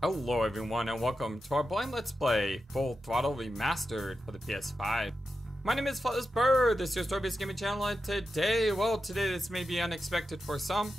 Hello everyone and welcome to our blind let's play Full Throttle Remastered for the PS5. My name is Flightless Bird, this is your story-based gaming channel and today, well today this may be unexpected for some.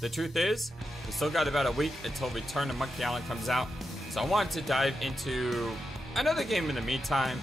The truth is, we still got about a week until Return to Monkey Island comes out, so I wanted to dive into another game in the meantime,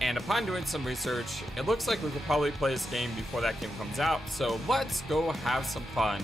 and upon doing some research, it looks like we could probably play this game before that game comes out, so let's go have some fun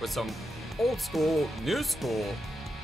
with some old school, new school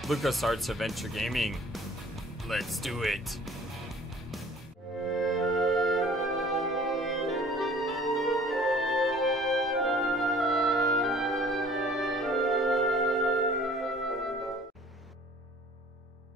LucasArts Adventure Gaming. Let's do it.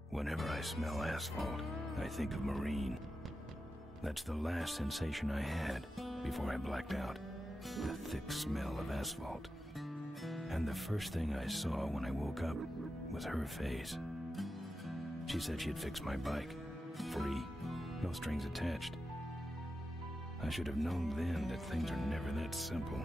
Whenever I smell asphalt, I think of Maureen. That's the last sensation I had before I blacked out. The thick smell of asphalt. And the first thing I saw when I woke up was her face. She said she'd fix my bike. Free. No strings attached. I should have known then that things are never that simple.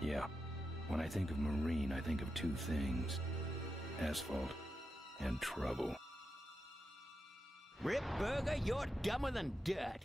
Yeah. When I think of Maureen, I think of two things. Asphalt and trouble. Rip Burger, you're dumber than dirt.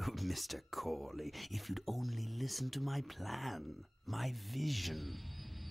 Oh, Mr. Corley, if you'd only listen to my plan, my vision.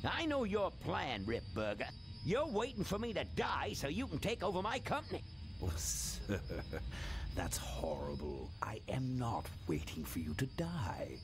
I know your plan, Rip Burger. You're waiting for me to die so you can take over my company. Oh, sir, that's horrible. I am not waiting for you to die.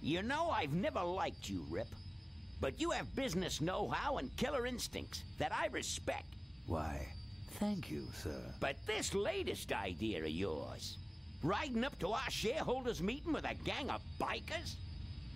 You know I've never liked you, Rip. But you have business know-how and killer instincts that I respect. Why, thank you, sir. But this latest idea of yours, riding up to our shareholders' meeting with a gang of bikers?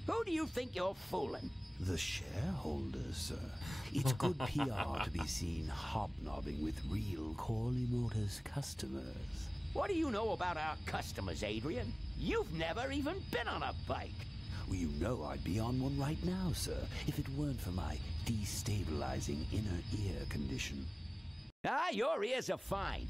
Who do you think you're fooling? The shareholders, sir. It's good PR to be seen hobnobbing with real Corley Motors customers. What do you know about our customers, Adrian? You've never even been on a bike. Well, you know I'd be on one right now, sir, if it weren't for my destabilizing inner ear condition. Ah, your ears are fine.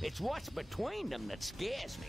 It's what's between them that scares me.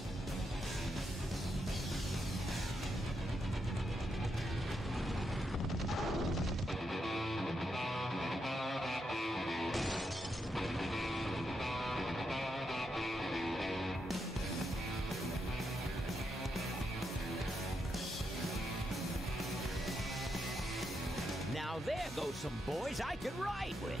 Boys I could ride with.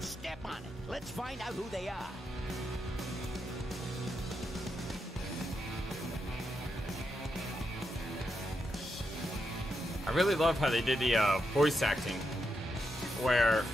Step on it. Let's find out who they are. I really love how they did the uh, voice acting, where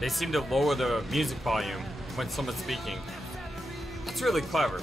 they seem to lower the music volume when someone's speaking. That's really clever.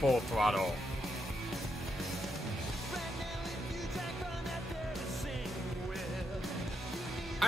Full throttle.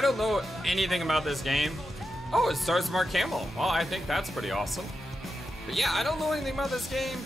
Don't know anything about this game. Oh, it stars Mark Hamill. Well, I think that's pretty awesome. But yeah, I don't know anything about this game.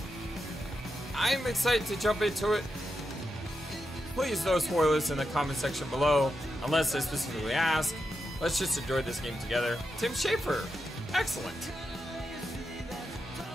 I'm excited to jump into it. Please no spoilers in the comment section below, unless I specifically ask. Let's just enjoy this game together. Tim Schafer, excellent.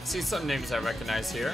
See some names I recognize here.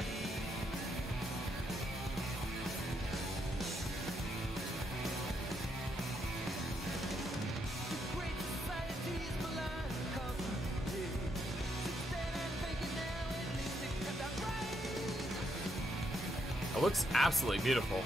It looks absolutely beautiful.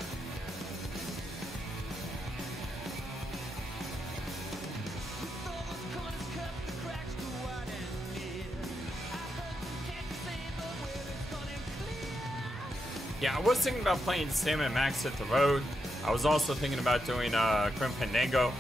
Yeah, I was thinking about playing Sam and Max hit the road. I was also thinking about doing uh, Grim Fandango.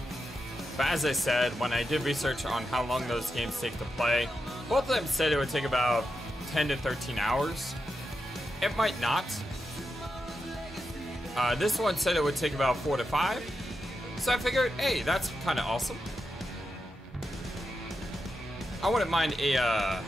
But as I said, when I did research on how long those games take to play, both of them said it would take about 10 to 13 hours. It might not. Uh, this one said it would take about 4 to 5. So I figured, hey, that's kind of awesome. I wouldn't mind a, uh,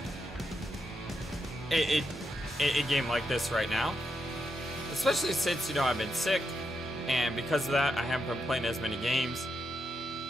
a, a, a game like this right now. Especially since, you know, I've been sick. And because of that, I haven't been playing as many games.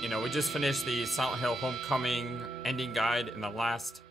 You know, we just finished the Silent Hill Homecoming ending guide in the last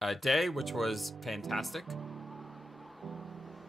uh, day, which was fantastic.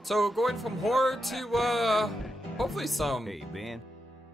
So going from horror to uh hopefully some Hey, Ben.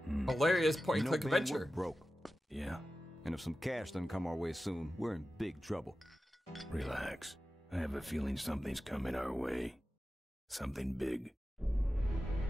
Hmm. hilarious point you know, click Ben, adventure. We're broke. Yeah, And if some cash doesn't come our way soon, we're in big trouble. relax. I have a feeling something's coming our way. Something big.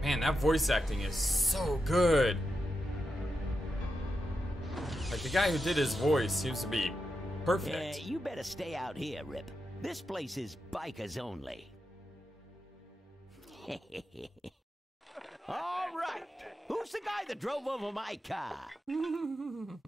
Man, that voice acting is so good. Like the guy who did his voice seems to be perfect. Yeah, perfect. you better stay out here, Rip. This place is bikers only. All right. Who's the guy that drove over my car?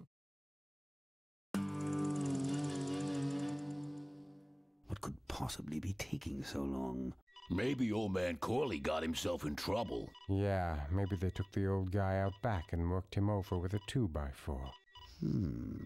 What could possibly be taking so long? Maybe old man Corley got himself in trouble. Yeah, maybe they took the old guy out back and worked him over with a two by four. Hmm.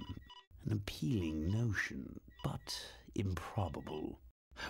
An appealing notion, but improbable.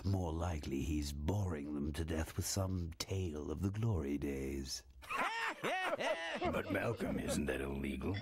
More likely he's boring them to death with some tale of the glory days. But Malcolm, isn't that illegal?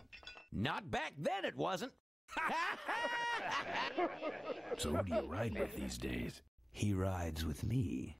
Not back then, it wasn't. So who do you ride with these days? He rides with me.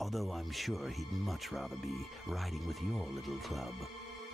Although I'm sure he'd much rather be riding with your little club.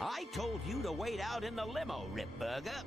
I told you to wait out in the limo, Rip Burger.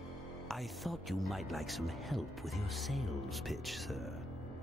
I thought you might like some help with your sales pitch, sir.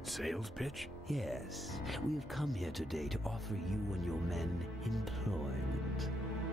Sales pitch? Yes, we have come here today to offer you and your men employment.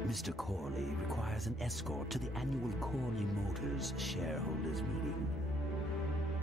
Mr. Corley requires an escort to the annual Corley Motors shareholders meeting.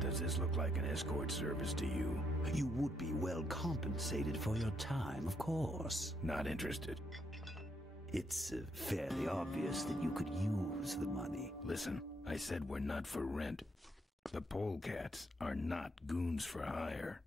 Does this look like an escort service to you? You would be well compensated for your time, of course. Not interested. It's uh, fairly obvious that you could use the money. Listen, I said we're not for rent. The polecats are not goons for hire.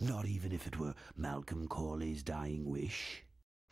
Not even if it were Malcolm Corley's dying wish.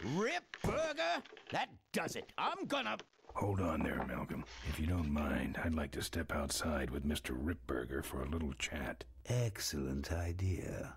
Rip Burger? That does it. I'm gonna. Hold on there, Malcolm. If you don't mind, I'd like to step outside with Mr. Ripburger for a little chat. Excellent idea.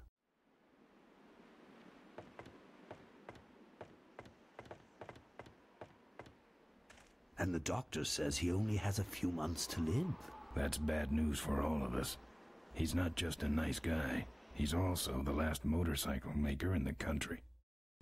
And the doctor says he only has a few months to live. That's bad news for all of us. He's not just a nice guy. He's also the last motorcycle maker in the country.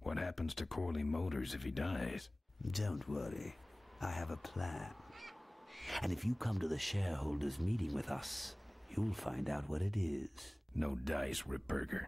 What happens to Corley Motors if he dies? Don't worry. I have a plan. And if you come to the shareholders meeting with us, you'll find out what it is. No dice, Ripburger.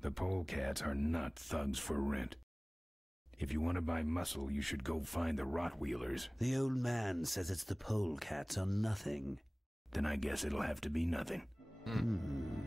The polecats are not thugs for rent. If you want to buy muscle, you should go find the Rottwheelers. The old man says it's the polecats or nothing. Then I guess it'll have to be nothing. Hmm.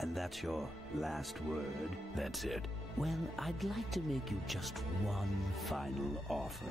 And that's your last word? That's it. Well, I'd like to make you just one final offer.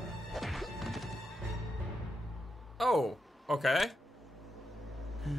Oh, okay.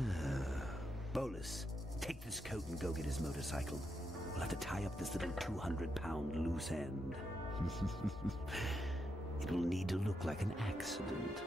Bolus, take this coat and go get his motorcycle. We'll have to tie up this little 200 pound loose end. It'll need to look like an accident.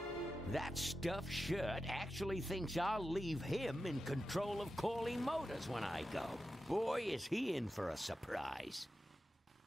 That stuffed shirt actually thinks I'll leave him in control of Corley Motors when I go. Boy, is he in for a surprise.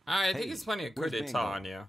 I think Hey, it's plenty of where's credit Mango? on you.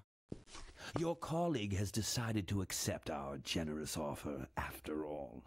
Your colleague has decided to accept our generous offer after all.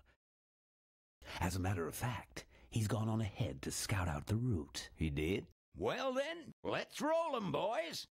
As a matter of fact, he's gone on ahead to scout out the route. He did? Well then, let's roll roll 'em, boys.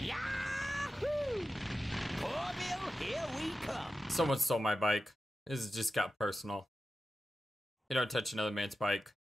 Yahoo! Corville, here we come. Someone stole my bike. This just got personal. You don't touch another man's bike.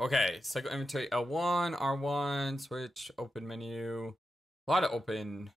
Okay, cycle inventory L1, R1, switch, open menu. A lot of open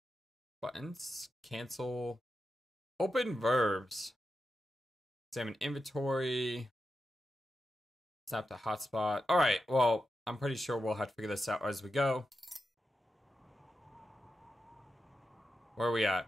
buttons. Cancel. Open verbs. Examine inventory. Snap to hotspot. Alright, well, I'm pretty sure we'll have to figure this out as we go. Where are we at?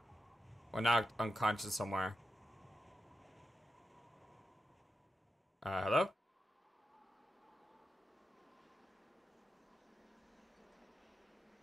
We're not unconscious somewhere. Uh, hello?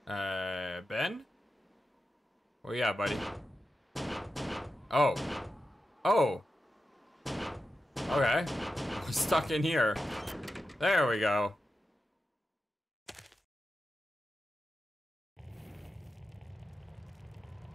Uh, Ben? Where you at, buddy? Oh. Oh. Okay. We're stuck in here. There we go.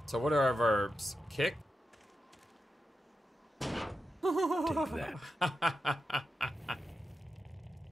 So what are our verbs? Kick? Take that.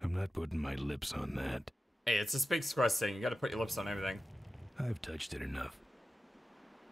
I'm not putting my lips on that. Hey, it's a big scrust thing. You gotta put your lips on everything. I've touched it enough.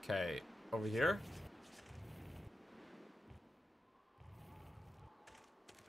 Okay, over here.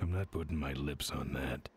I'm not putting my lips on that.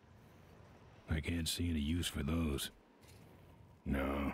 I can't see any use for those. No.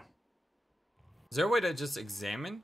Is there a way to just examine?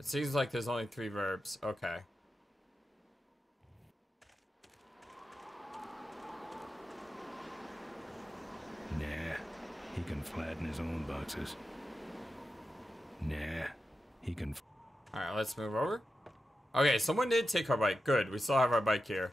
It seems like there's only three verbs. Okay. Nah. He can flatten his own boxes. Nah. He can. F- Alright, let's move over. Okay, someone did take our bike. Good, we still have our bike here.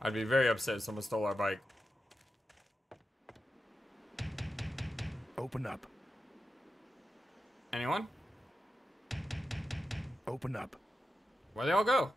I'd be very upset if someone stole our bike. Open up. Anyone? Open up. Where'd they all go?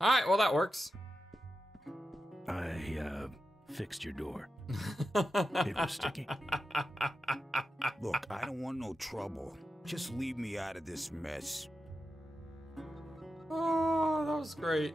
Alright, well that works. I, uh, fixed your door. it was sticky. Look, I don't want no trouble. Just leave me out of this mess. Oh, that was great.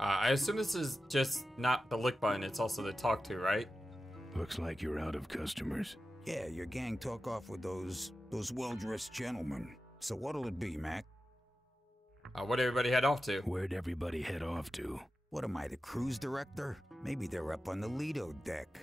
Uh, I assume this is just not the lick button, it's also the talk to, right? Looks like you're out of customers. Yeah, your gang took off with those those well-dressed gentlemen. So what'll it be, Mac? Uh, what everybody head off to? Where'd everybody head off to? What am I, the cruise director? Maybe they're up on the Lido deck.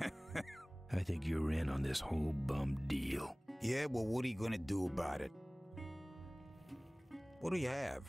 I think you're in on this whole bum deal. Yeah, well, what are you gonna do about it? What do you have?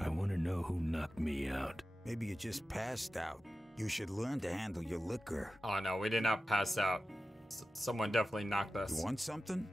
I want to know who knocked me out. Maybe you just passed out. You should learn to handle your liquor. Oh no, we did not pass out. S- someone definitely knocked us. You want something?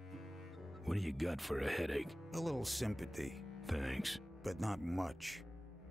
What do you got for a headache? A little sympathy, Thanks. but not much.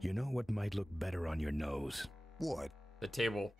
You know what might look better on your nose? What? The table.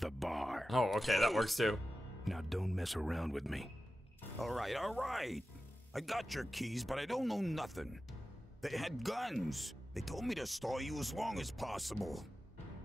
The bar. Oh, okay, that works too. Now don't mess around with me. All right, all right. I got your keys, but I don't know nothing. They had guns. They told me to stall you as long as possible.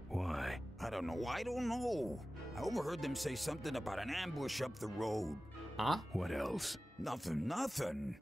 Why? I don't know. I don't know. I overheard them say something about an ambush up the road. Huh? What else? Nothing, nothing.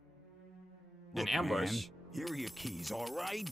An Look, ambush? man, here are your keys, all right?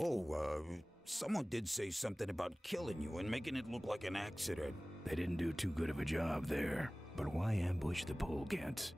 Oh, uh, someone did say something about killing you and making it look like an accident. They didn't do too good of a job there. But why ambush the polecats?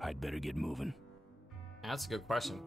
I'd better get moving. That's a good question.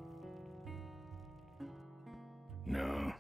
No.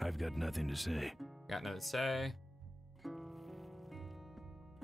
I've got nothing to say. Got nothing to say.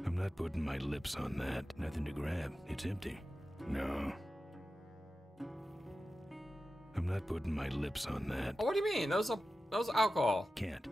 I'm not putting my lips on that. Nothing to grab. It's empty. No. I'm not putting my lips on that. Oh, what do you mean? Those are those are alcohol. Can't.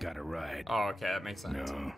Gotta ride. Oh, okay, that makes sense. No.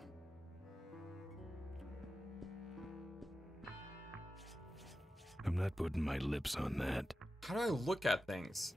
I'm not putting my lips on that. How do I look at things?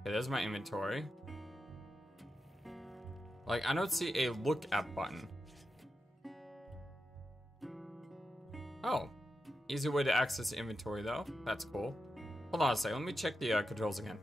Okay, there's my inventory. Like, I don't see a look at button. Oh. Easy way to access inventory, though. That's cool. Hold on a second. Let me check the uh, controls again.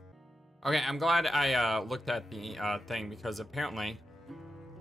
Okay, I'm glad I uh, looked at the uh, thing because apparently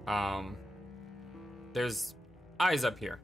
um, there's eyes up here.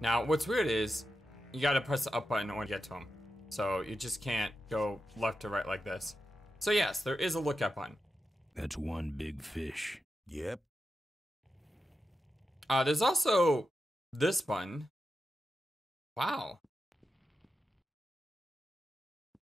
Now, what's weird is you gotta press the up button in order to get to them. So you just can't go left to right like this. So yes, there is a look at button. That's one big fish. Yep. Uh, there's also this button. Wow.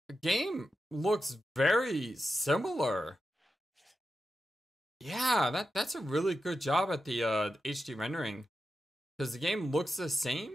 The game looks very similar. Yeah, that that's a really good job at the uh, HD rendering. Because the game looks the same,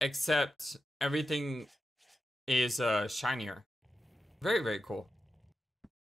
except everything is uh, shinier. Very, very cool.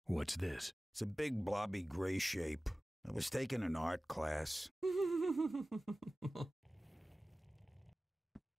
What's this? It's a big blobby gray shape. I was taking an art class.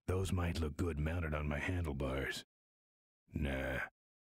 Those might look good mounted on my handlebars. Nah.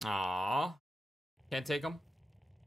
Aww. Can't take them?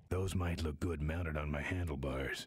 Those might look good mounted on my handlebars.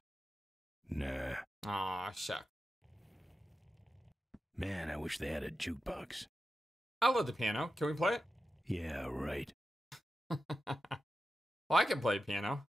Nah. Aw, shuck. Man, I wish they had a jukebox. I love the piano. Can we play it? Yeah, right. well, I can play piano.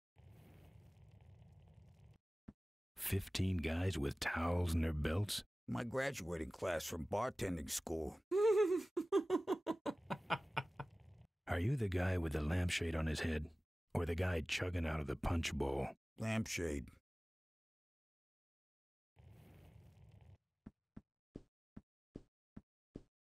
15 guys with towels in their belts? My graduating class from bartending school. Are you the guy with the lampshade on his head? Or the guy chugging out of the punch bowl? Lampshade.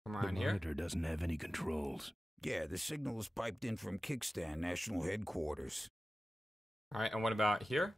Come the around here. monitor doesn't have any controls. Yeah, the signal is piped in from Kickstand National Headquarters. All right, and what about here?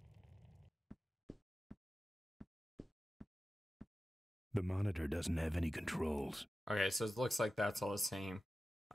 The monitor doesn't have any controls. Okay, so it looks like that's all the same.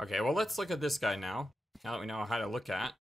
Okay, well, let's look at this guy now. Now that we know how to look at.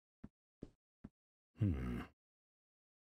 Hmm.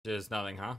There's nothing, huh?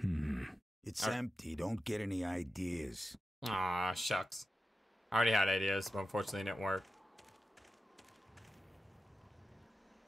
Hmm. It's Alright. empty. Don't get any ideas. Ah, shucks. I already had ideas, but unfortunately it didn't work.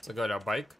So go to a bike.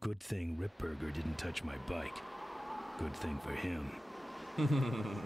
Good thing Ripburger didn't touch my bike. Good thing for him.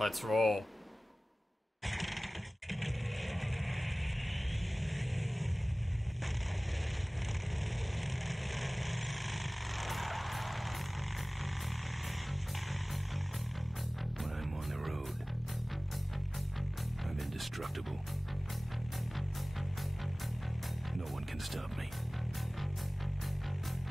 Let's roll.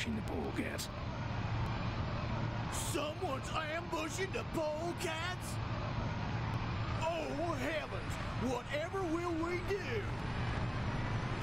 Ambushing the polecats. Someone's ambushing the polecats? Oh, heavens! Whatever will we do?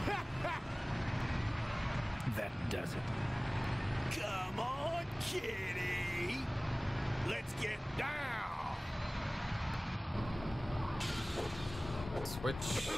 That does it. Come on, kitty! Let's get down! Switch.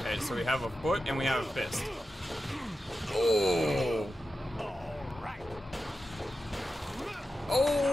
Okay, so we have a foot and we have a fist. Oh! All right. Oh!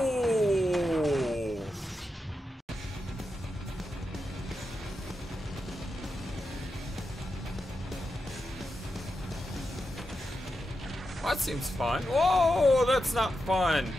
That seems fun. Whoa, that's not fun.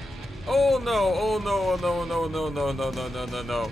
Oh no, oh no, no, no, no, no, no, no, no, no, no.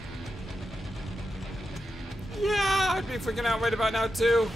Yeah, I'd be freaking out right about now too.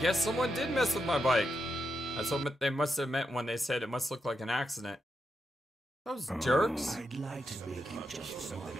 Guess someone did mess with my bike. That's what they must have meant when they said it must look like an accident. Those oh, jerks. I'd like to make you just one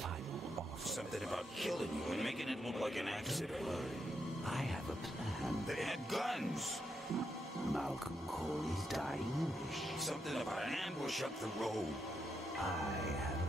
final offer. Something about killing you and making it look like an accident. I have a plan. They had guns. Malcolm Corley's dying wish. Something about an ambush up the road. I have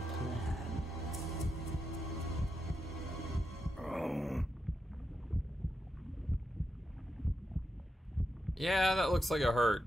Yeah, that looks like it hurt.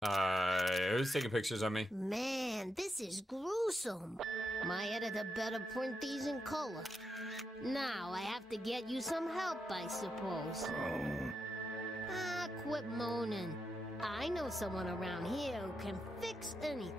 Uh, who's taking pictures of me? Man, this is gruesome. My editor better print these in color. Now I have to get you some help, I suppose. Ah, quit moaning. I know someone around here who can fix anything.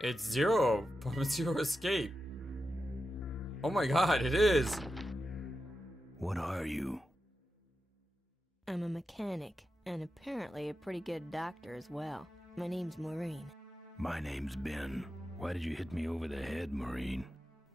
It's Zero from Zero Escape. Oh my god, it is. What are you? I'm a mechanic, and apparently a pretty good doctor as well. My name's Maureen. My name's Ben. Why did you hit me over the head, Maureen?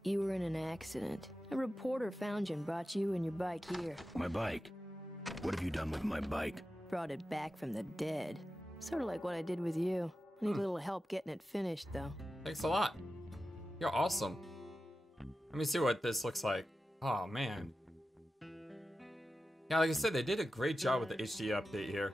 You were in an accident. A reporter found you and brought you and your bike here. My bike. What have you done with my bike? Brought it back from the dead. Sort of like what I did with you. I need a little help getting it finished, though. Thanks a lot. You're awesome. Let me see what this looks like. Oh man. Yeah, like I said, they did a great job with the HD update here.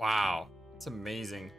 Wow, it's amazing.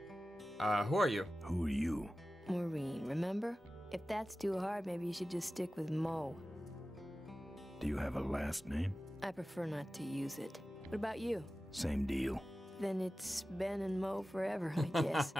Uh, who are you? Who are you? Maureen, remember? If that's too hard, maybe you should just stick with Mo. Do you have a last name? I prefer not to use it. What about you? Same deal. Then it's Ben and Mo forever, I guess.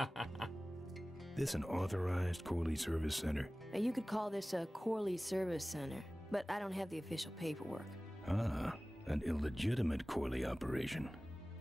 This an authorized Corley Service Center? Uh, You could call this a Corley Service Center, but I don't have the official paperwork. Ah, an illegitimate Corley operation.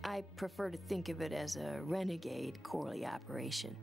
I prefer to think of it as a renegade Corley operation.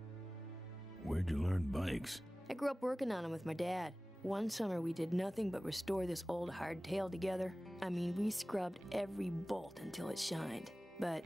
Where'd you learn bikes? I grew up working on them with my dad. One summer we did nothing but restore this old hardtail together. I mean, we scrubbed every bolt until it shined. But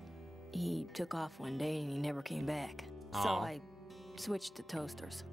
he took off one day and he never came back. So I switched to toasters.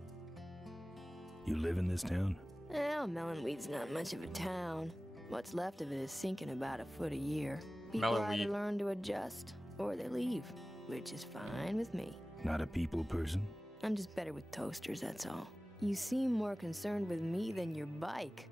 You live in this town? Well, Melonweed's not much of a town. What's left of it is sinking about a foot a year. People either learn to adjust or they leave, which is fine with me. Not a people person? I'm just better with toasters, that's all. You seem more concerned with me than your bike.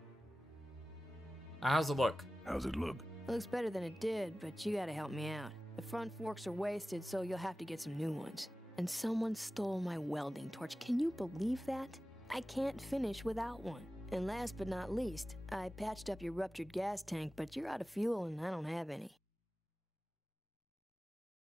How's it look? How's it look? It looks better than it did, but you gotta help me out. The front forks are wasted, so you'll have to get some new ones. And someone stole my welding torch. Can you believe that? I can't finish without one. And last but not least, I patched up your ruptured gas tank, but you're out of fuel and I don't have any.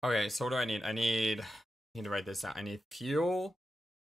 Okay, so what do I need? I need, need to write this down. I need fuel,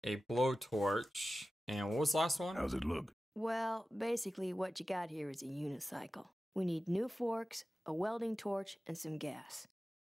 a blowtorch, and what was the last one? How's it look? Well, basically, what you got here is a unicycle. We need new forks, a welding torch, and some gas.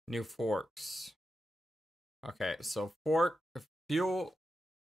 New forks. Okay, so fork, fuel,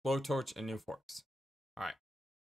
blowtorch, and new forks. All right.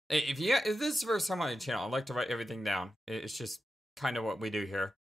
Hey, if you if this is the first time on the channel, I'd like to write everything down. It's just kind of what we do here.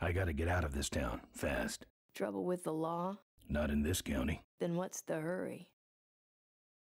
I gotta get out of this town, fast. Trouble with the law? Not in this county. Then what's the hurry?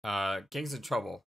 Uh, King's in trouble.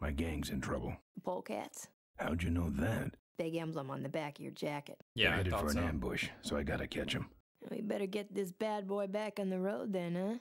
My gang's in trouble. Polecats? How'd you know that? Big emblem on the back of your jacket. Yeah, They're I headed thought for an so. ambush, so I gotta catch 'em. We better get this bad boy back on the road then, huh?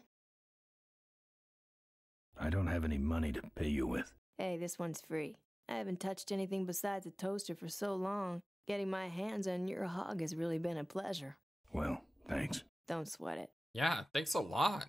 I don't have any money to pay you with. Hey, this one's free. I haven't touched anything besides a toaster for so long. Getting my hands on your hog has really been a pleasure. Well, thanks. Don't sweat it. Yeah, thanks a lot.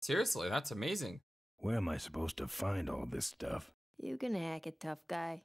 Seriously, that's amazing. Where am I supposed to find all this stuff? You can hack it, tough guy.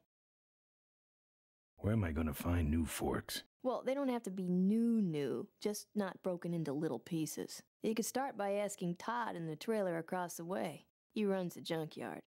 Where am I gonna find new forks? Well, they don't have to be new, new, just not broken into little pieces. You could start by asking Todd in the trailer across the way. He runs the junkyard.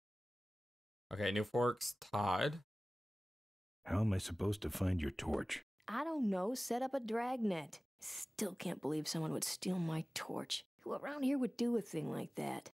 Okay, new forks, Todd. How am I supposed to find your torch? I don't know, set up a dragnet. Still can't believe someone would steal my torch. Who around here would do a thing like that?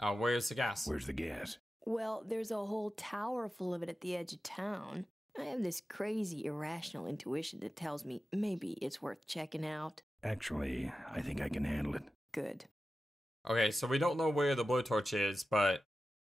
Uh, where's the gas? Where's the gas? Well, there's a whole tower full of it at the edge of town. I have this crazy irrational intuition that tells me maybe it's worth checking out. Actually, I think I can handle it. Good. Okay, so we don't know where the blowtorch is, but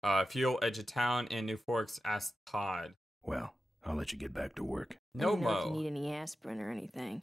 uh, fuel, edge of town, and new forks. Ask Todd. Well, I'll let you get back to work. No Let me know if you mo. need any aspirin or anything.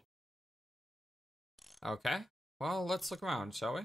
Okay. Well, let's look around, shall we?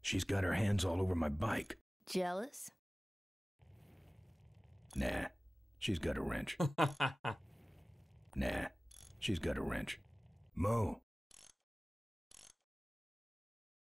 She's got her hands all over my bike. Jealous? Nah, she's got a wrench. Nah, she's got a wrench. Mo,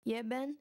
Yeah, Ben?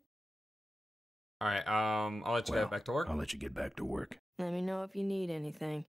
All right. Um, I'll let you well, get back to work, I'll let you get back to work. Let me know if you need anything.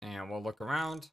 and we'll look around.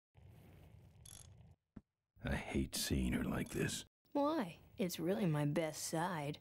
I hate seeing her like this. Why? It's really my best side.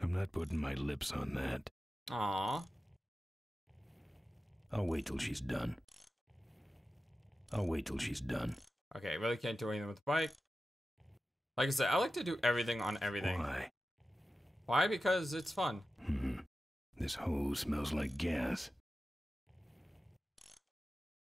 I'm not putting my lips on that. Aw. I'll wait till she's done. I'll wait till she's done. Okay, really can't do anything with the bike. Like I said, I like to do everything on everything. Why? Why? Because it's fun. Hmm. This hose smells like gas.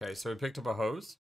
Okay, so we picked up a hose,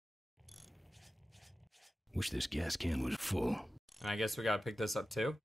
Wish this gas can was full. and I guess we gotta pick this up too.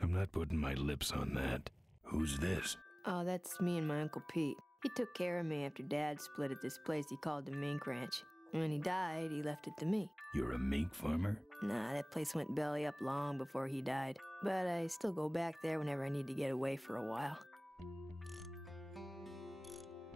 I'm not putting my lips on that. Who's this? Oh, that's me and my Uncle Pete. He took care of me after Dad split at this place he called the Mink Ranch. When he died, he left it to me. You're a mink farmer? Nah, that place went belly up long before he died. But I still go back there whenever I need to get away for a while.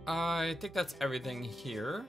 I think that's everything here.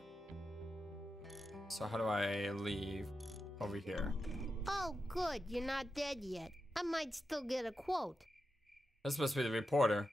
So how do I leave over here? Oh, good. You're not dead yet. I might still get a quote. That's supposed to be the reporter.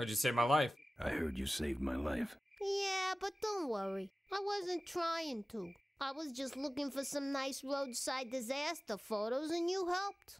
Heard you save my life. I heard you saved my life. Yeah, but don't worry. I wasn't trying to. I was just looking for some nice roadside disaster photos and you helped.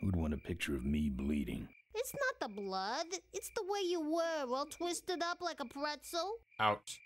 Who'd want a picture of me bleeding? It's not the blood. It's the way you were, all twisted up like a pretzel. Ouch.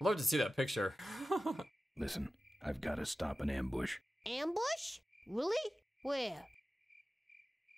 I'd love to see that picture. Listen, I've got to stop an ambush. Ambush? Really? Where?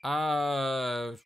uh.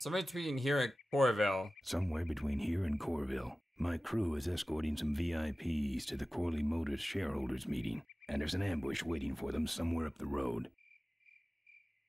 Somewhere between here and Corville. Somewhere between here and Corville. My crew is escorting some VIPs to the Corley Motors shareholders meeting, and there's an ambush waiting for them somewhere up the road.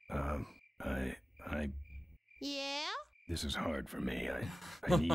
Um, I, I, Yeah? this is hard for me. I, I need.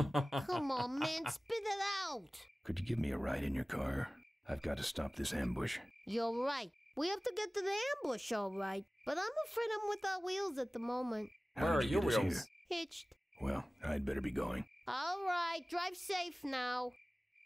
Come on, man, spit it out. Could you give me a ride in your car? I've got to stop this ambush. You're right. We have to get to the ambush, all right. But I'm afraid I'm without wheels at the moment. How Where are you your get us wheels? Here? Hitched. Well, I'd better be going. All right, drive safe now.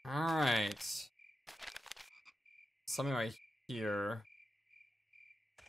Alright. Something right here.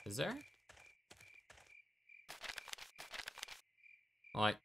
Is there? Like,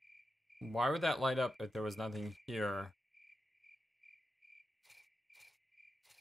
why would that light up if there was nothing here?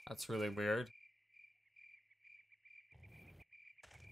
That's really weird.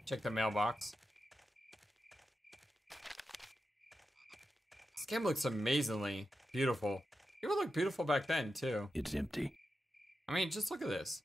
Check the mailbox. This game looks amazingly beautiful. It would look beautiful back then, too. It's empty. I mean, just look at this.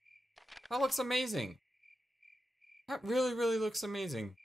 That looks amazing. That really, really looks amazing.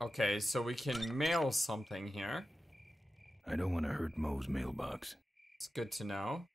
Okay, so we can mail something here. I don't want to hurt Mo's mailbox. It's good to know.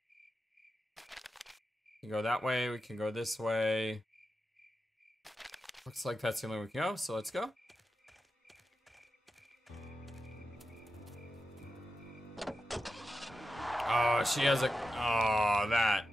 We can go that way, we can go this way. Looks like that's the only way we can go, so let's go. Oh, she has a. Oh, that.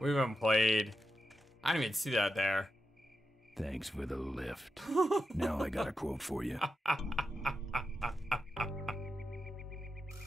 We haven't played. I didn't even see that there. Thanks for the lift. now I got a quote for you.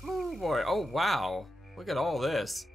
Oh boy. Oh wow. Look at all this.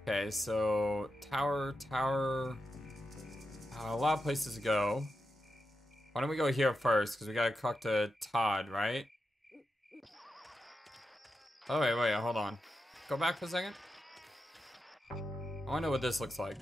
Okay, so tower, tower. Uh, a lot of places to go. Why don't we go here first? Because we gotta talk to Todd, right? Oh wait, wait, hold on. Go back for a second. I wanna know what this looks like.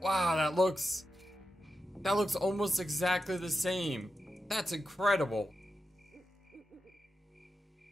Wow, that looks... That looks almost exactly the same. That's incredible.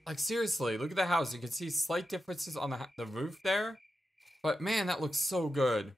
Like seriously, look at the house. You can see slight differences on the, the roof there. But man, that looks so good.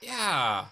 Yeah.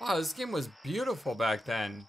Wow, this game was beautiful back then.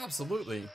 Absolutely.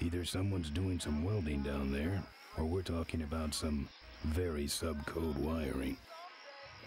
Either someone's doing some welding down there, or we're talking about some very subcode wiring.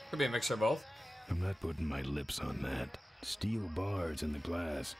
Could be a mixture of both. I'm not putting my lips on that. Steel bars in the glass.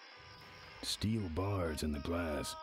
Steel bars in the glass.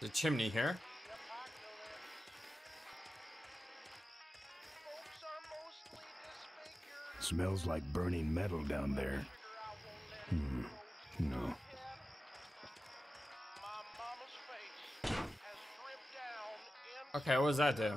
The chimney here. Smells like burning metal down there. Hmm. No. Okay, what does that do?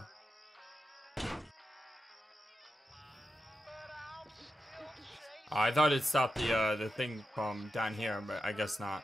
Oh, I thought it stopped the uh, the thing from down here, but I guess not.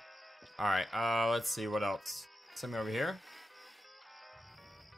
All right, uh, let's see what else. Something over here.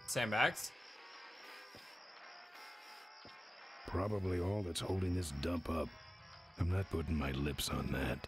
Sandbags. Probably all that's holding this dump up. I'm not putting my lips on that.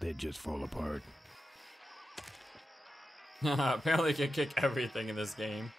They'd just fall apart. Apparently, you can kick everything in this game.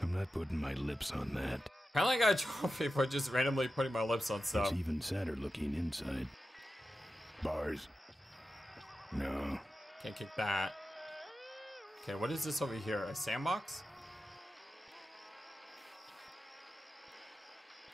I'm not putting my lips on that. Apparently, I got a trophy for just randomly putting my lips on stuff. It's even sadder looking inside. Bars. No. Can't kick that. Okay, what is this over here? A sandbox?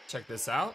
Check this out.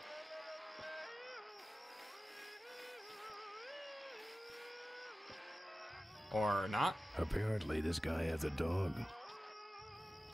Or not. Apparently, this guy has a dog.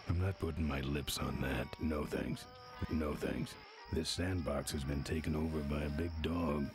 I'm not putting my lips on that. No thanks. No thanks. This sandbox has been taken over by a big dog.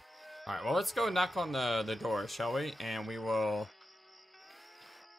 Alright, well, let's go knock on the, the door, shall we? And we will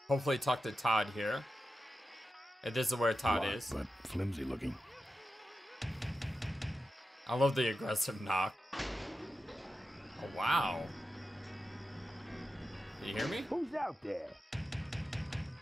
hopefully talk to Todd here. If this is where Todd Locked, is. But flimsy looking. I love the aggressive knock. Oh, wow. You hear me? Who's out there?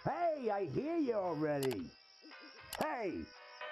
Hey, I hear you already. Hey,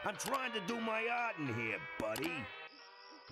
I'm trying to do my art in here, buddy.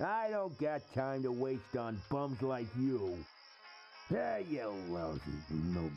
I don't got time to waste on bums like you. Hey, you lousy no.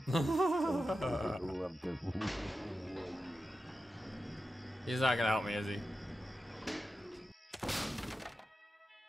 He's not gonna help me, is he?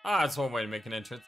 Ah, that's one way to make an entrance.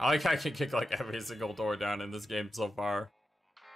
I like how I can kick like every single door down in this game so far.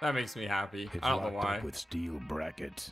That makes me happy. It's I don't know locked why. up with steel brackets.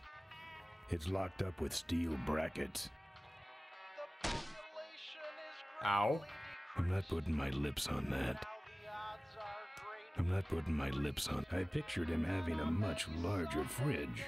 It's locked up with steel brackets. Ow. I'm not putting my lips on that. I'm not putting my lips on. I pictured him having a much larger fridge.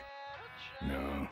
No,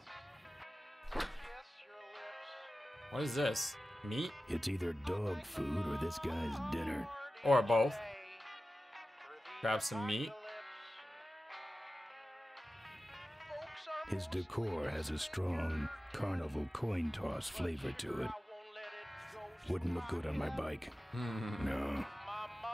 What is this? Meat? it's either dog food or this guy's dinner. Or both. Grab some meat. His decor has a strong carnival coin toss flavor to it. Wouldn't look good on my bike. No,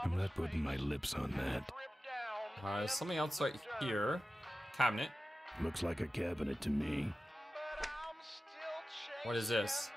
I'm not putting my lips on that. Uh, something else right here. Cabinet. Looks like a cabinet to me. What is this?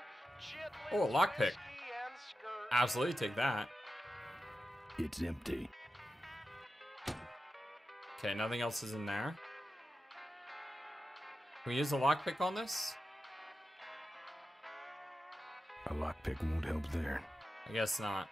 Oh, a lockpick. Absolutely take that. It's empty. Okay, nothing else is in there. Can we use a lockpick on this? A lockpick won't help there. I guess not.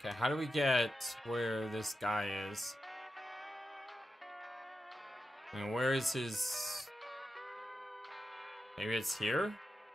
Okay, how do we get where this guy is? I mean, where is his... Maybe it's here?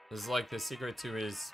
This is like the secret to his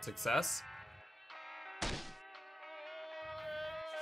success?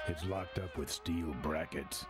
It's locked up with steel brackets.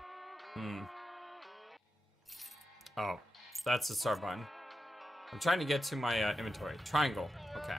Hmm. Oh, that's the start button. I'm trying to get to my uh, inventory. Triangle. Okay.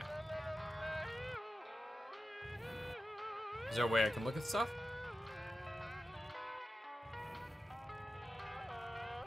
Is there a way I can look at stuff?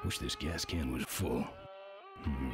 Wish this gas can was full. Hmm.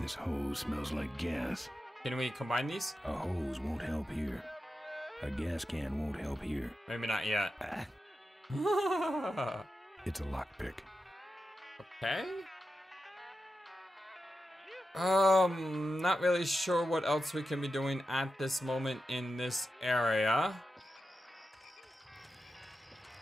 This hose smells like gas. Can we combine these? A hose won't help here. A gas can won't help here. Maybe not yet. It's a lockpick. okay. Um, not really sure what else we can be doing at this moment in this area.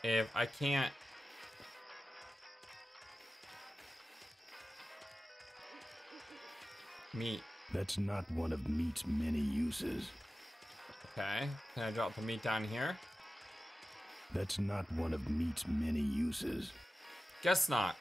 If I can't meat. That's not one of meat's many uses. Okay. Can I drop the meat down here? That's not one of meat's many uses. Guess not.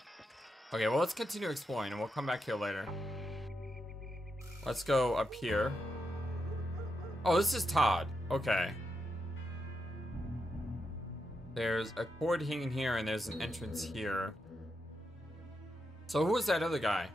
Okay, well, let's continue exploring and we'll come back here later. Let's go up here. Oh, this is Todd. Okay. There's a cord hanging here and there's an entrance here. So who is that other guy?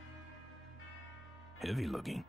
Heavy looking.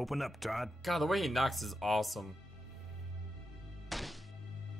Open up, Todd. God, the way he knocks is awesome.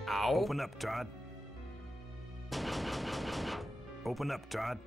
Ow. Open up, Todd. Open up, Todd.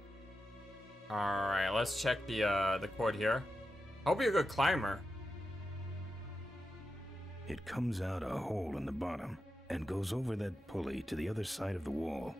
Alright, let's check the uh the cord here. I hope you're a good climber. It comes out a hole in the bottom and goes over that pulley to the other side of the wall.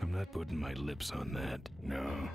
I'm not putting my lips on that. No.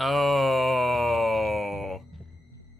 Oh.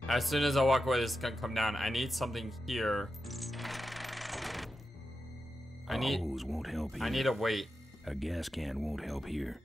As soon as I walk away, this is gonna come down. I need something here. I need. hose won't help here. I need a weight. A gas can won't help here.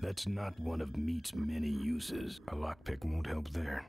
That's not one of meat's many uses. A lockpick won't help there.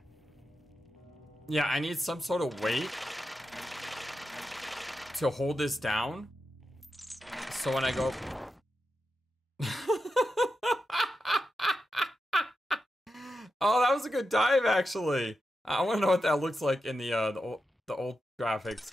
Yeah, I need some sort of weight to hold this down. So when I go. oh, that was a good dive, actually. I want to know what that looks like in the uh, the old, the old graphics.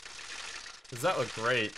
Does that look great?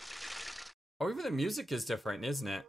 Oh, even the music is different, isn't it?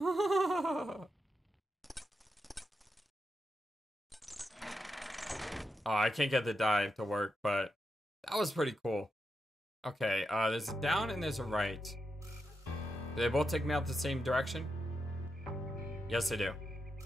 Oh, I can't get the dive to work, but that was pretty cool. Okay, uh, there's a down and there's a right. Do they both take me out the same direction? Yes, I do.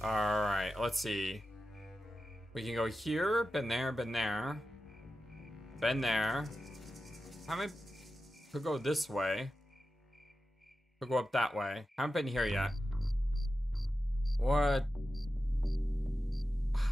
Alright, let's see. We can go here, been there, been there. Been there. How many could go this way? Could go up that way. Haven't been here yet. What?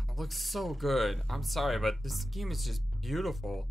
It looks so good. I'm sorry, but this game is just beautiful.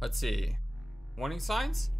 Let's see. Warning signs?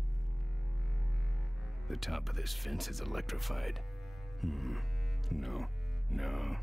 The top of this fence is electrified. Hmm. No. No.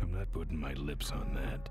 I'm not putting my lips on that.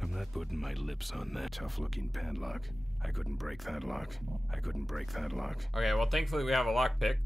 I'm not putting my lips on that tough-looking padlock. I couldn't break that lock. I couldn't break that lock. Okay, well, thankfully we have a lockpick.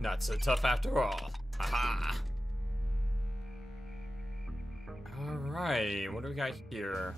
Not so tough after all. Haha. Alright, what do we got here?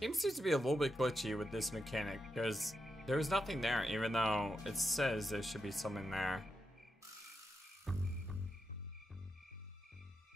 Game seems to be a little bit glitchy with this mechanic because there's nothing there, even though it says there should be something there.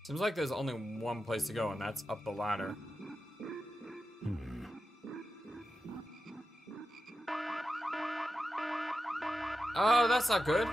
Seems like there's only one place to go, and that's up the ladder. Oh, that's not good.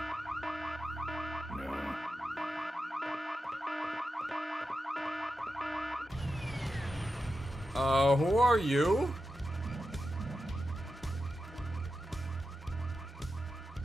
Uh, who are you?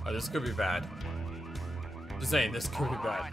Oh, this could be bad. Just saying, this could be bad.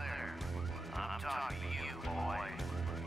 I'm talking to you, boy.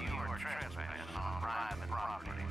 You are trespassing on private property.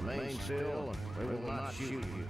Remain still, we will not shoot you.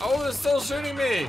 Oh, they're still shooting me!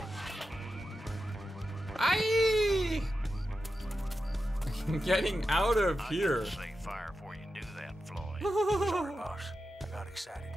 Aye! I'm getting out of here. Say fire before you do that, Floyd. Sorry, boss. I got excited.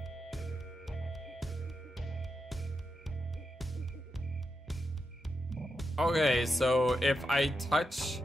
Okay, so if I touch...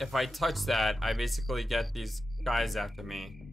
If I touch that, I basically get these guys after me.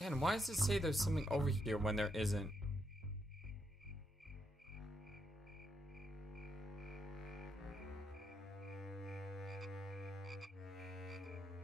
Man, why does it say there's something over here when there isn't?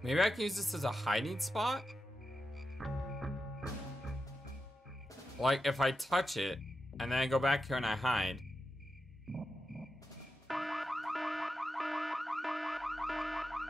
Maybe I can use this as a hiding spot? Like, if I touch it, and then I go back here and I hide.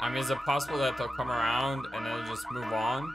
I mean, is it possible that they'll come around and then just move on?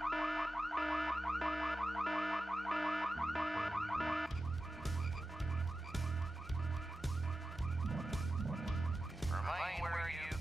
Remain where you...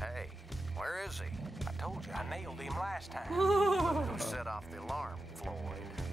Hey, where is he? I told you I nailed him last time. Who set off the alarm, Floyd?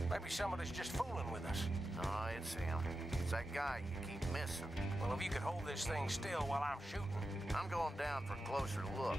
Maybe somebody's just fooling with us. Oh, it's him. It's that guy you keep missing. Well, if you could hold this thing still while I'm shooting. I'm going down for a closer look.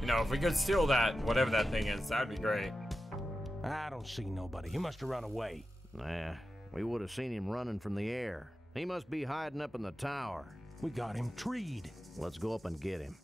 You know, if we could steal that, whatever that thing is, that'd be great. I don't see nobody. He must have run away. Nah, we would have seen him running from the air. He must be hiding up in the tower. We got him treed. Let's go up and get him.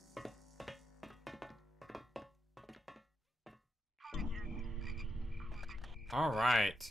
All right.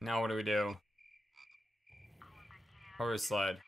Now what do we do? Hover sled.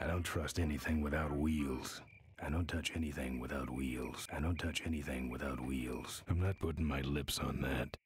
I don't trust anything without wheels. I don't touch anything without wheels. I don't touch anything without wheels. I'm not putting my lips on that.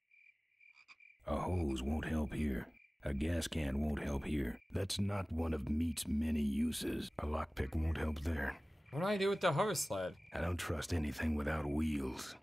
A hose won't help here. A gas can won't help here. That's not one of meat's many uses. A lockpick won't help there. What do I do with the hover sled? I don't trust anything without wheels.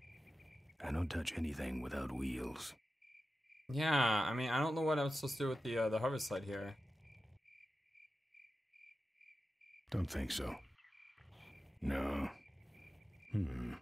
I don't touch anything without wheels. Yeah, I mean, I don't know what I'm supposed to do with the uh, the hover sled here. Don't think so. No. Hmm.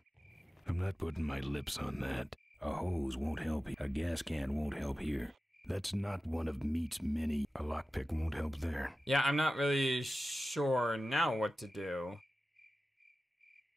I'm not putting my lips on that. A hose won't help. A gas can won't help here. That's not one of meat's many. A lockpick won't help there. Yeah, I'm not really sure now what to do.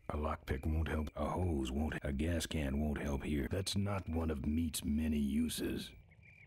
A lockpick won't help. A hose won't. A gas can won't help here. That's not one of meat's many uses.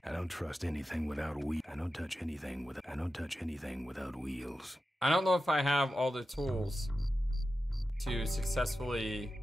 I don't trust anything without wheels. I don't touch anything with. I don't touch anything without wheels. I don't know if I have all the tools to successfully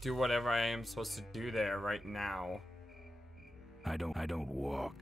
do whatever I am supposed to do there right now. I don't. I don't walk.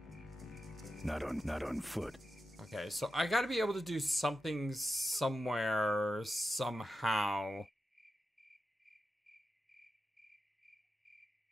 Not on. Not on foot. Okay, so I gotta be able to do something somewhere, somehow.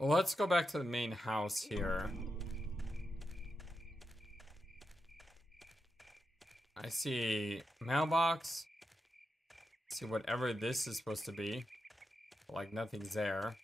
Let's go back to the main house here. I see mailbox. See whatever this is supposed to be. Like nothing's there.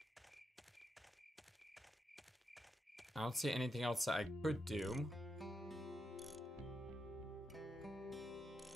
I don't see anything else that I could do.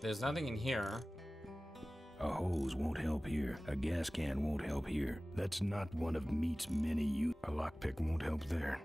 There's nothing in here. A hose won't help here. A gas can won't help here. That's not one of Meat's many use. A lockpick won't help there.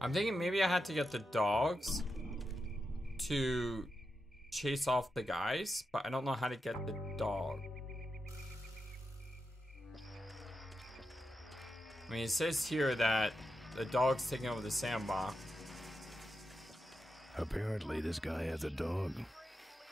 I'm thinking maybe I had to get the dogs to chase off the guys, but I don't know how to get the dog. I mean, it says here that the dog's taking over the sandbox, Apparently, this guy has a dog.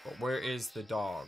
but where is the dog?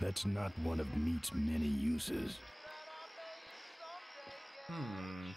That's not one of Meat's many uses. Hmm.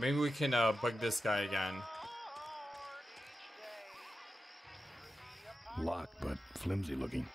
Maybe we can uh, bug this guy again. Locked, but flimsy looking.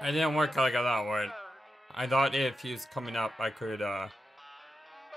It didn't work like I thought it would. I thought if he was coming up, I could uh,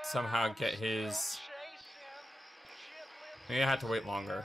somehow get his. Maybe I had to wait longer.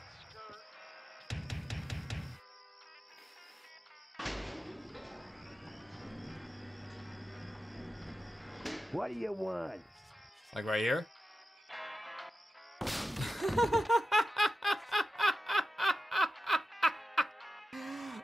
What do you want? Like right here?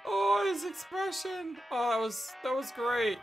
oh, his expression. Oh, that was that was great.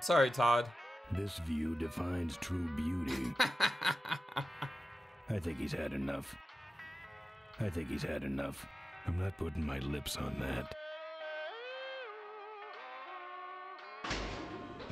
Sorry, Todd. This view defines true beauty. I think he's had enough. I think he's had enough. I'm not putting my lips on that.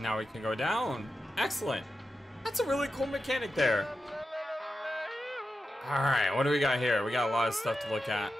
Now we can go down. Excellent. That's a really cool mechanic there. All right, what do we got here? We got a lot of stuff to look at.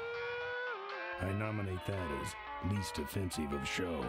I nominate that as least offensive of show.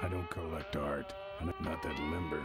I don't collect art. I'm not that limber.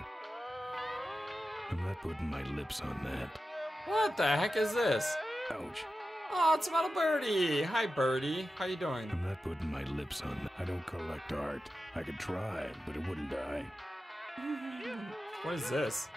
I'm not putting my lips on that. What the heck is this? Ouch. Oh, it's about a birdie. Hi, birdie. How you doing? I'm not putting my lips on that. I don't collect art. I could try, but it wouldn't die. What is this?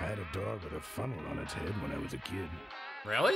I had a dog with a funnel on its head when I was a kid. Really?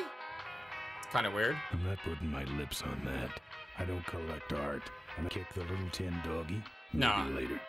It's kind of weird. I'm not putting my lips on that. I don't collect art. And I kick the little tin doggy. Maybe Nah. later.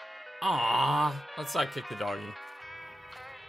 Aw, let's not kick the doggy.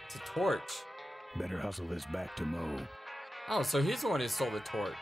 It's a torch. Better hustle this back to Mo. Oh, so he's the one who stole the torch.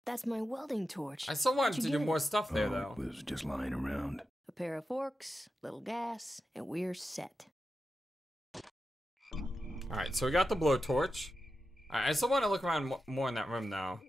That's my welding torch. I still wanted to do it? more stuff there, Oh, though. It was just lying around. A pair of forks, little gas, and we're set. All right, so we got the blowtorch. All right, I still want to look around more in that room, though.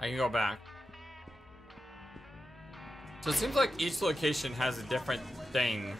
I can go back. So it seems like each location has a different thing.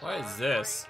What is this?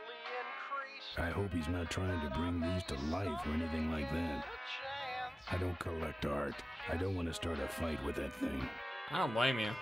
I hope he's not trying to bring these to life or anything like that. I don't collect art. I don't want to start a fight with that thing. I don't blame you.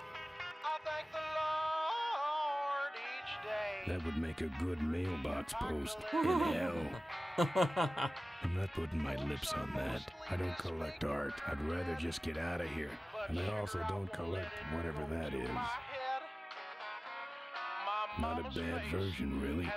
That would make a good mailbox post in hell. I'm not putting my lips on that. I don't collect art. I'd rather just get out of here. And I also don't collect whatever that is. Not a bad version, really.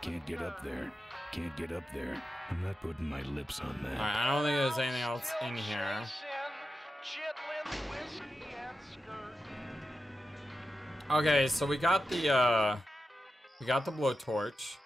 Can't get up there. Can't get up there. I'm not putting my lips on that. Alright, I don't think there's anything else in here. Okay, so we got the uh we got the blowtorch.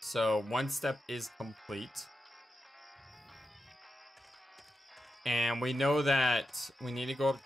So one step is complete. And we know that we need to go up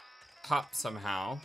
top somehow.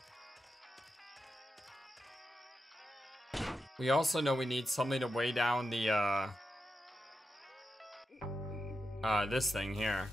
We also know we need something to weigh down the uh uh this thing here.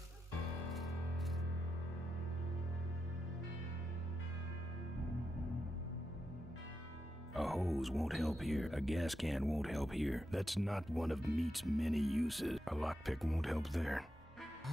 Hose won't help here. A gas can won't help here. That's not one of meat's many uses. A lockpick won't help there.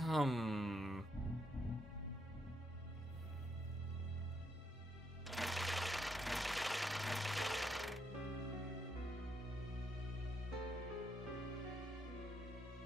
Um.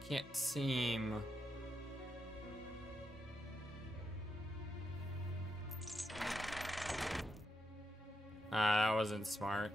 Can't seem. Ah, that wasn't smart.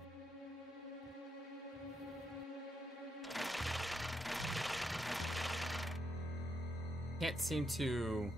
Can't seem to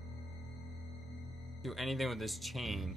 do anything with this chain.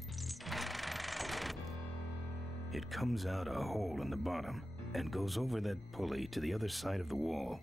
It comes out a hole in the bottom and goes over that pulley to the other side of the wall.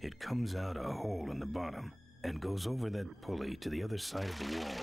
It comes out a hole in the bottom and goes over that pulley to the other side of the wall.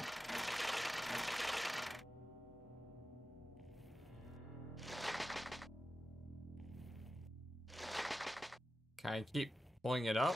Can I keep pulling it up?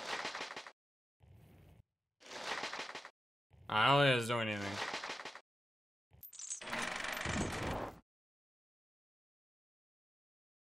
I don't think it's doing anything.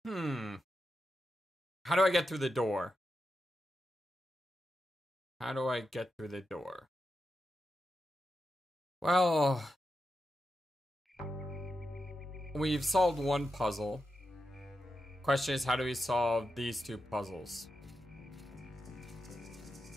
Hmm. How do I get through the door? How do I get through the door? Well, we've solved one puzzle. Question is, how do we solve these two puzzles?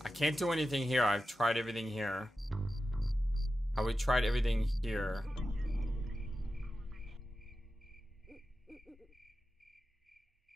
I can't do anything here. I've tried everything here. Have we tried everything here?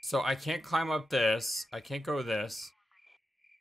So I can't climb up this. I can't go this.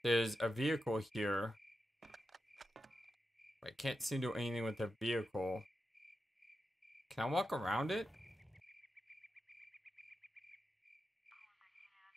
There's a vehicle here. I can't seem to do anything with the vehicle. Can I walk around it?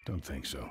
Don't think so.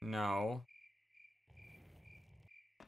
No.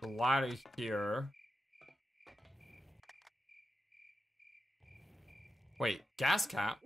The ladder here. Wait, gas cap?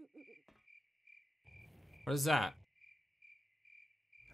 What is that?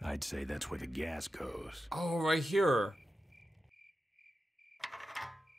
I'd say that's where the gas goes. Oh, right here.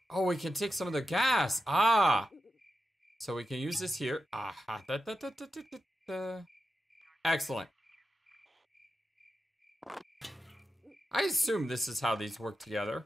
Oh, we can take some of the gas. Ah. So we can use this here. Ah. Da, da, da, da. Excellent. I assume this is how these work together.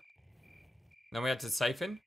Then we have to siphon.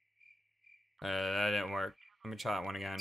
Uh, that didn't work. Let me try that one again.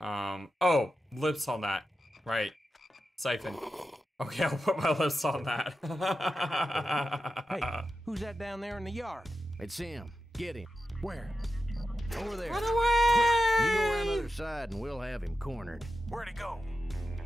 Um, oh, lips on that. Right. Siphon. Okay, I'll put my lips on that. hey, who's that down there in the yard? It's him. Get him. Where? Over there. Run away! You go around the other side and we'll have him cornered. Where'd he go?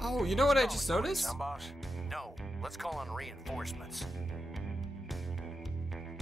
Oh, you know what I just noticed? Some boss? No, let's call on reinforcements.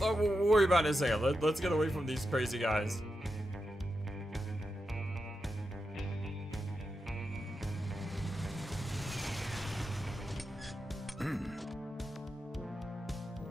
Oh, we'll worry about it in a second. Let, let's get away from these crazy guys.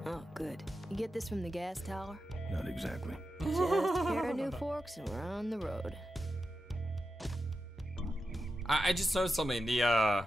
Oh, good. You get this from the gas tower? Not exactly. Just a pair of new forks and we're on the road. I, I just noticed something. The uh,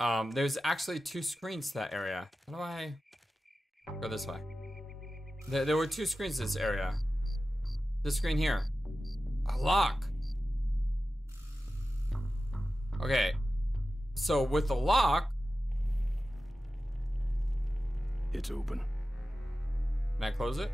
um, there's actually two screens to that area. How do I go this way? There, there were two screens in this area. This screen here, a lock. Okay, so with the lock, It's open. can I close it?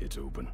It's open.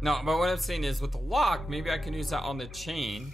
No, but what I'm saying is with the lock, maybe I can use that on the chain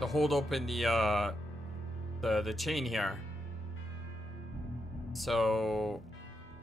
to hold open the uh the the chain here. So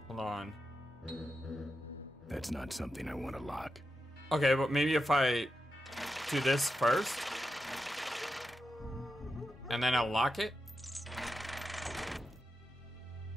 hold on. That's not something I want to lock. Okay, but maybe if I do this first and then I'll lock it.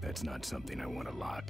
That's not something I want to lock.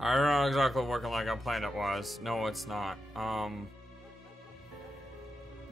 I don't know exactly working like I planned it was. No, it's not. Um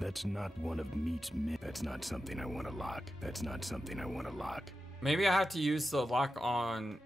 That's not one of meat's mi- That's not something I want to lock. That's not something I want to lock. maybe I have to use the lock on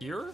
here?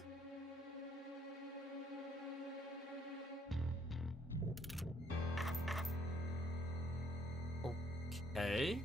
Okay.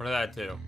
What did that do?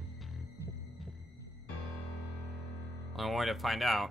I wanted to find out.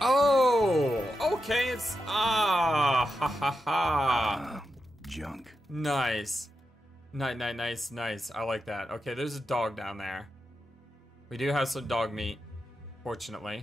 Oh, okay, it's ah ha ha ha. Junk. Nice. Nice, nice, nice, nice. I like that. Okay, there's a dog down there. We do have some dog meat, fortunately.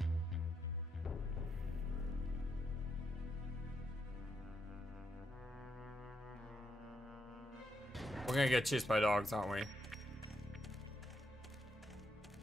We're gonna get chased by dogs, aren't we?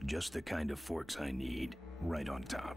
Just the kind of forks I need. Right on top.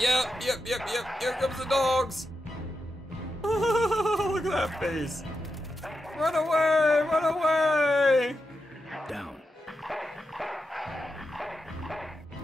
Yep, yep, yep, yep. Here comes the dogs. Look at that face. Run away, run away. Down.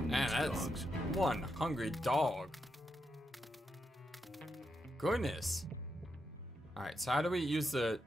Man, that's one hungry dog. Goodness. Alright, so how do we use the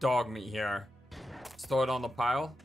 dog meat here? Store it on the pile?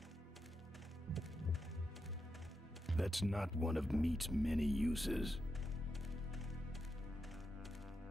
That's not one of meat's many uses.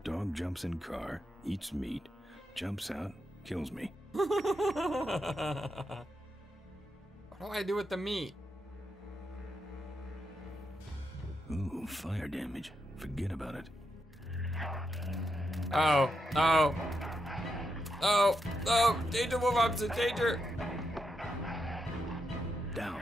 Dog jumps in car, eats meat, jumps out, kills me. what do I do with the meat? Ooh, fire damage. Forget about it. Oh, oh. Oh, oh, danger, Wolverhampton, danger. Down.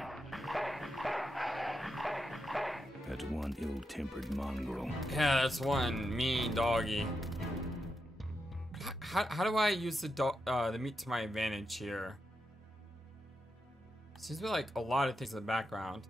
That's one ill-tempered mongrel. Yeah, that's one mean doggy. How, how do I use the do uh, the meat to my advantage here? Seems to be like a lot of things in the background.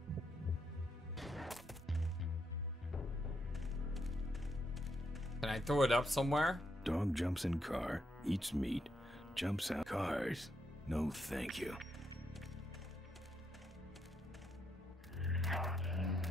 Can I throw it up somewhere? Dog jumps in car, eats meat, jumps out cars. No, thank you.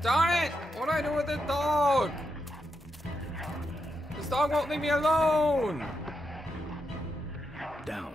Darn it! What do I do with this dog? This dog won't leave me alone! Down.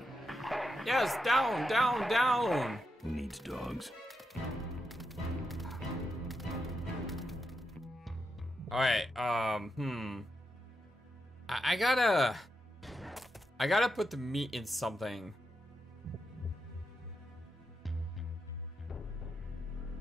Yes, down, down, down! Who needs dogs? Alright, um, hmm. I, I gotta... I gotta put the meat in something.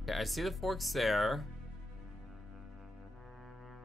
Okay, I see the forks there.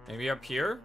Maybe up here?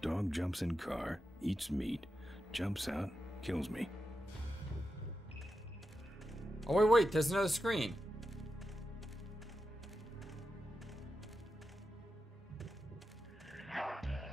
Dog jumps in car, eats meat, jumps out, kills me. Oh, wait, wait, there's another screen.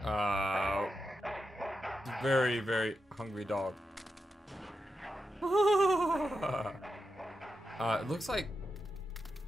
Uh, very, very hungry dog. uh, it looks like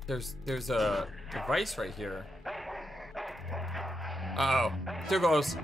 there's there's a device right here. Uh oh, there goes.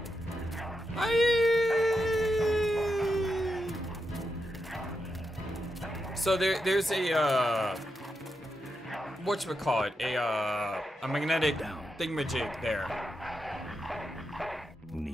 So there there's a uh, what you would call it a uh, a magnetic thingamajig there.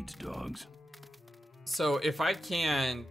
Needs dogs? So if I can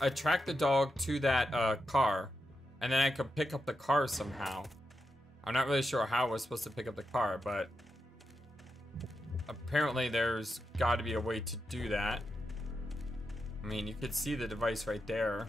attract the dog to that uh, car, and then I could pick up the car somehow. I'm not really sure how I was supposed to pick up the car, but apparently there's got to be a way to do that. I mean, you could see the device right there.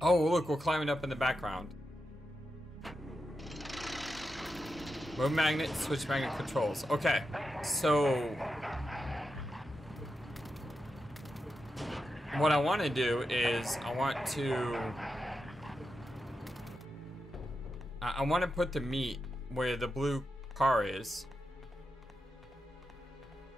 Oh, look, we're climbing up in the background. Move magnet, switch magnet controls. Okay, so... What I want to do is, I want to... I, want to put the meat where the blue car is.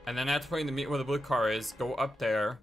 And then after putting the meat where the blue car is, go up there,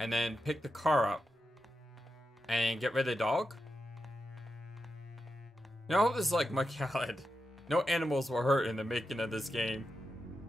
and then pick the car up. And get rid of the dog? You know, I hope this is like Macalad. No animals were hurt in the making of this game.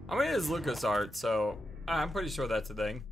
I mean, it's LucasArts, so I'm pretty sure that's a thing.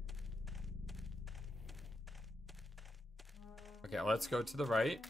Okay, let's go to the right.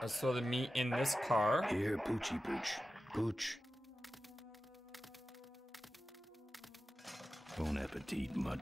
Let's throw the meat in this car. Here, Poochie Pooch. Pooch. Bon appetit, mutt.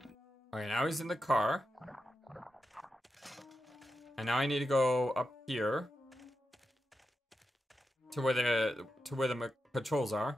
Okay, now he's in the car. And now I need to go up here. to where the to where the patrols are.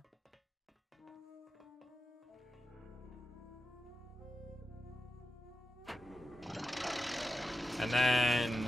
And then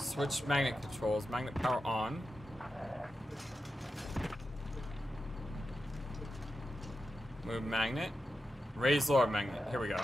switch magnet controls, magnet power on. Move magnet. Raise lower magnet. Here we go.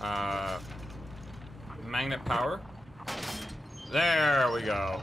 Uh, magnet power. There we go.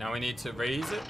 Now we need to raise it.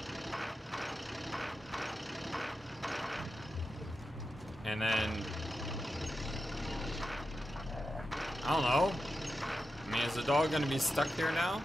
And then... I don't know. I mean, is the dog gonna be stuck here now?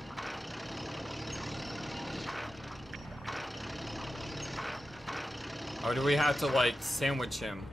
Or do we have to, like, sandwich him?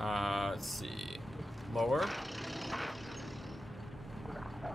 Uh, let's see. Lower.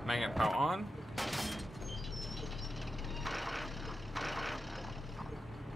Magnet power on.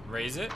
Raise it.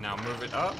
Now move it up.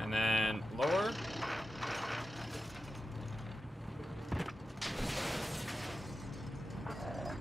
And then lower.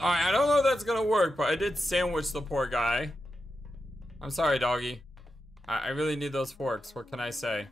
Alright, I don't know if that's gonna work, but I did sandwich the poor guy. I'm sorry, doggy. I, I really need those forks. What can I say?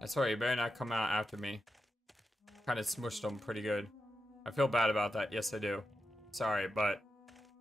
I swear, you better not come out after me. Kind of smushed them pretty good. I feel bad about that. Yes, I do. Sorry, but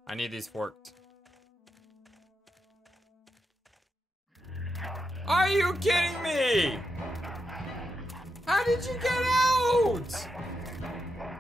I need these forks. Are you kidding me? How did you get out?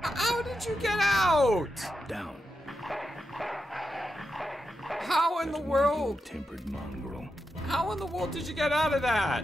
How did you get out? Down. How in the world? Tempered mongrel. How in the world did you get out of that?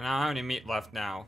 And I don't have any meat left now.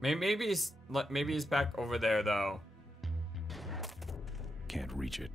Maybe, maybe he's maybe he's back over there though. Can't reach it.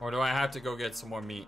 Or do I have to go get some more meat?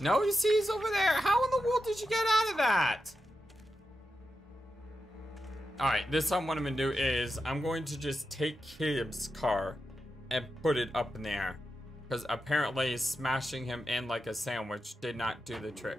No, you see he's over there. How in the world did you get out of that? Alright, this time what I'm gonna do is I'm going to just take Kib's car and put it up in the air. Because apparently smashing him in like a sandwich did not do the trick.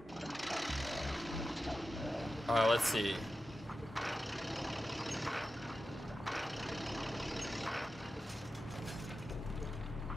Alright, let's see.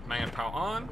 Magnet power on.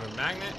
Move magnet.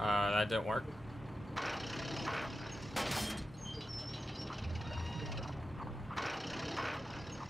Uh, that didn't work.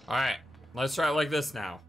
Alright, let's try it like this now.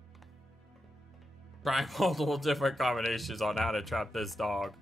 Try multiple different combinations on how to trap this dog.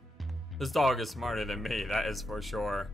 This dog is smarter than me, that is for sure.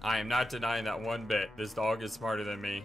I am not denying that one bit. This dog is smarter than me.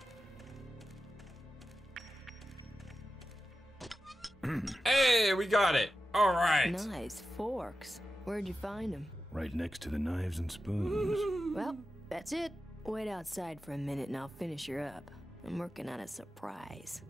hey, we got it. All right. Nice forks. Where'd you find them? Right next to the knives and spoons. Well, that's it. Wait outside for a minute and I'll finish her up. I'm working on a surprise.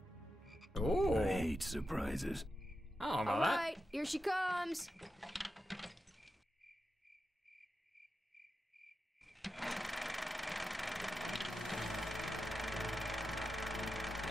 Oh. I hate surprises. I don't know All that. right, here she comes.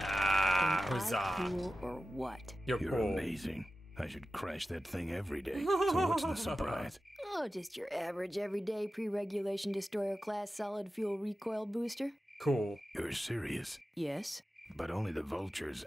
Ah, Am huzzah. cool or what? You're, You're cool. amazing. I should crash that thing every day. So what's the surprise? Oh, just your average everyday pre-regulation destroyer class solid fuel recoil booster. Cool. You're serious. Yes. But only the vultures.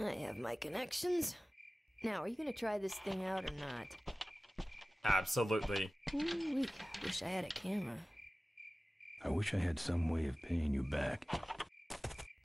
I have my connections. Now, are you gonna try this thing out or not? Absolutely. Ooh, wish I had a camera. I wish I had some way of paying you back.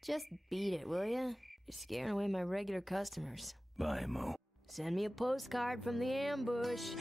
Just beat it, will ya? You're scaring away my regular customers. Bye, Mo. Send me a postcard from the ambush.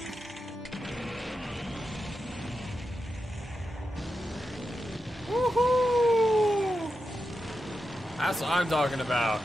Woohoo! That's what I'm talking about.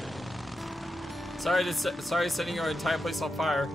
Sorry to sorry setting your entire place on fire.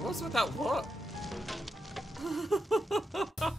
What's with that look?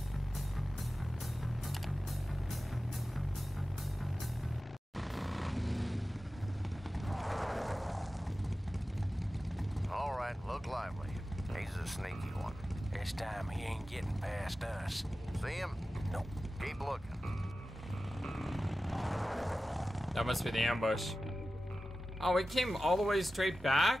We came all the way straight back?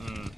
Hmm.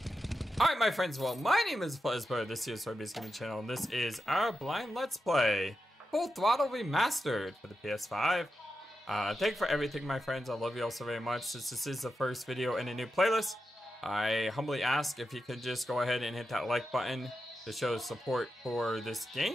Alright, my friends, well, my name is Fuzzbird, this is Soybeans Gaming Channel, and this is our blind Let's Play. Full Throttle Remastered for the PS5. Uh, thank you for everything, my friends. I love you all so very much. Since this is the first video in a new playlist, I humbly ask if you could just go ahead and hit that like button to show support for this game.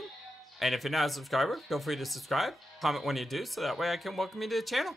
And if you're not a subscriber, feel free to subscribe. Comment when you do, so that way I can welcome you to the channel.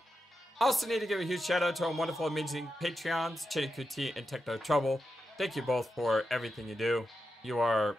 I also need to give a huge shout out to our wonderful, amazing Patreons, Chitty and Techno Trouble. Thank you both for everything you do. You are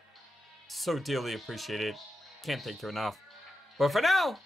so dearly appreciated. Can't thank you enough. But for now,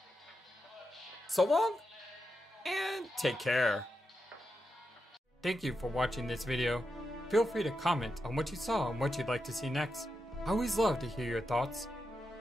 so long and take care. Thank you for watching this video. Feel free to comment on what you saw and what you'd like to see next. I always love to hear your thoughts.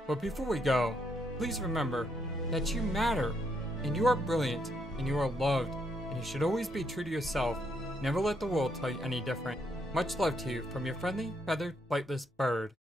But before we go, please remember that you matter and you are brilliant and you are loved and you should always be true to yourself. Never let the world tell you any different. Much love to you from your friendly, feathered, flightless bird.